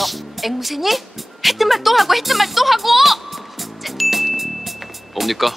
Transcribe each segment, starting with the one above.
너 앵무새니? 했던 말 또 하고 했던 말 또 하고! 뭡니까?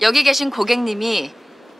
여기 계신 고객님이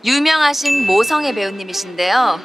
유명하신 모성애 배우님이신데요.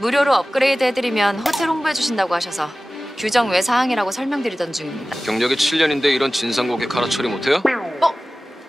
무료로 업그레이드 해드리면 호텔 홍보해 주신다고 하셔서 규정 외 사항이라고 설명드리던 중입니다. 경력이 7년인데 이런 진상 고객 하나 처리 못해요? 어?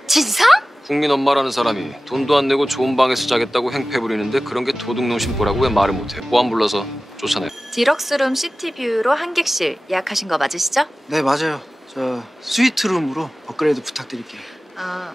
진상? 국민 엄마라는 사람이 돈도 안 내고 좋은 방에서 자겠다고 행패 부리는데 그런 게 도둑놈 심보라고 왜 말을 못해? 보안 불러서 쫓아내. 디럭스룸 시티뷰로 한 객실 예약하신 거 맞으시죠? 네 맞아요. 저 스위트룸으로 업그레이드 부탁드릴게요. 아,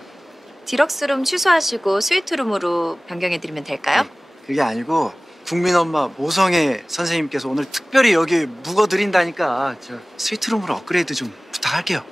디럭스룸 취소하시고 스위트룸으로 변경해드리면 될까요? 그게 아니고 국민 엄마 모성애 선생님께서 오늘 특별히 여기 묵어 드린다니까 저 스위트룸으로 업그레이드 좀 부탁할게요.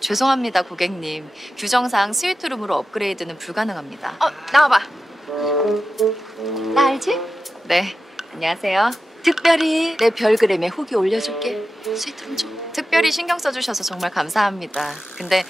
죄송합니다, 고객님. 규정상 스위트룸으로 업그레이드는 불가능합니다. 어, 나와봐. 나 알지? 네, 안녕하세요. 특별히 내 별그램에 후기 올려줄게. 스위트룸 좀. 특별히 신경 써주셔서 정말 감사합니다. 근데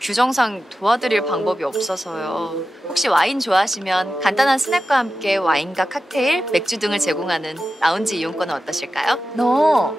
규정상 도와드릴 방법이 없어서요. 혹시 와인 좋아하시면 간단한 스낵과 함께 와인과 칵테일, 맥주 등을 제공하는 라운지 이용권은 어떠실까요? 너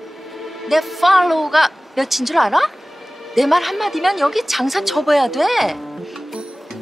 내 팔로우가 몇인 줄 알아? 내 말 한마디면 여기 장사 접어야 돼.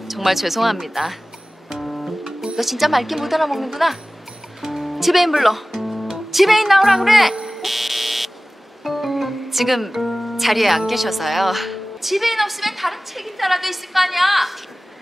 정말 죄송합니다. 너 진짜 맑게 못 알아먹는구나. 지배인 불러. 지배인 나오라 그래. 지금 자리에 안 계셔서요. 지배인 없으면 다른 책임자라도 있을 거 아니야.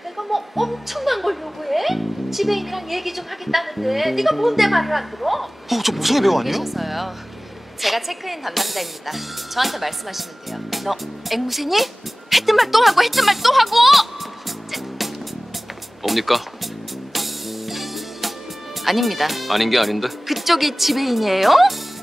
내가 뭐 엄청난 걸 요구해? 지배인이랑 얘기 좀 하겠다는데 네가 뭔데 말을 안 들어? 어, 저 모성애 배우 아니에요? 계셔서요. 제가 체크인 담당자입니다. 저한테 말씀하시면 돼요. 너 앵무새니? 했던 말 또 하고 했던 말 아닙니다. 아닌 게 아닌데? 그쪽이 지배인이에요?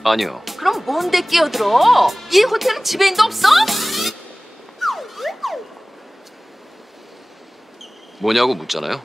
아니요. 그럼 뭔데 끼어들어? 이 호텔은 지배인도 없어? 뭐냐고 묻잖아요.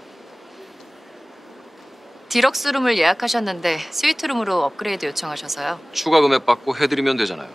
디럭스룸을 예약하셨는데 스위트룸으로 업그레이드 요청하셔서요. 추가 금액 받고 해드리면 되잖아요.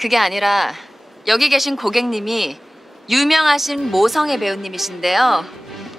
그게 아니라 여기 계신 고객님이 유명하신 모성애 배우님이신데요.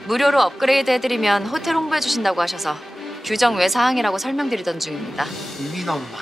무료로 업그레이드 해드리면 호텔 홍보해 주신다고 하셔서 규정 외 사항이라고 설명드리던 중입니다. 국민 엄마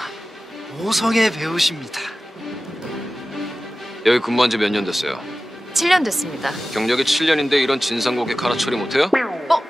모성애 배우십니다. 여기 근무한 지 몇 년 됐어요? 7년 됐습니다. 경력이 7년인데 이런 진상 고객 하나 처리 못해요? 어?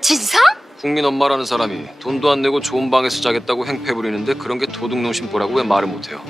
진상? 국민 엄마라는 사람이 돈도 안 내고 좋은 방에서 자겠다고 행패 부리는데 그런 게 도둑놈 심보라고 왜 말을 못해요?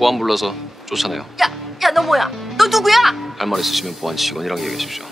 보안 불러서 쫓아내요. 야, 야 너 뭐야? 너 누구야? 할 말 있으시면 보안 직원이랑 얘기하십시오.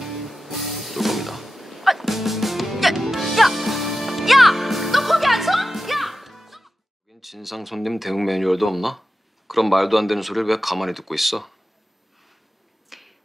진상 손님 대응 매뉴얼도 없나? 그런 말도 안 되는 소리를 왜 가만히 듣고 있어?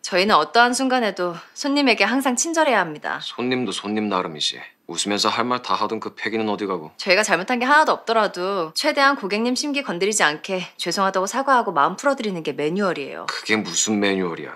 저희는 어떠한 순간에도 손님에게 항상 친절해야 합니다. 손님도 손님 나름이지. 웃으면서 할 말 다 하던 그 패기는 어디 가고? 저희가 잘못한 게 하나도 없더라도 최대한 고객님 심기 건드리지 않게 죄송하다고 사과하고 마음 풀어드리는 게 매뉴얼이에요. 그게 무슨 매뉴얼이야?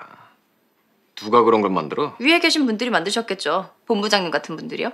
누가 그런 걸 만들어? 위에 계신 분들이 만드셨겠죠. 본부장님 같은 분들이요.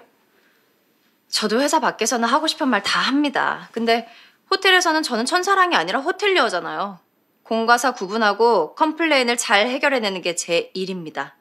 저도 회사 밖에서는 하고 싶은 말 다 합니다. 근데 호텔에서는 저는 천사랑이 아니라 호텔리어잖아요. 공과 사 구분하고 컴플레인을 잘 해결해내는 게 제 일입니다.